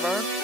driver.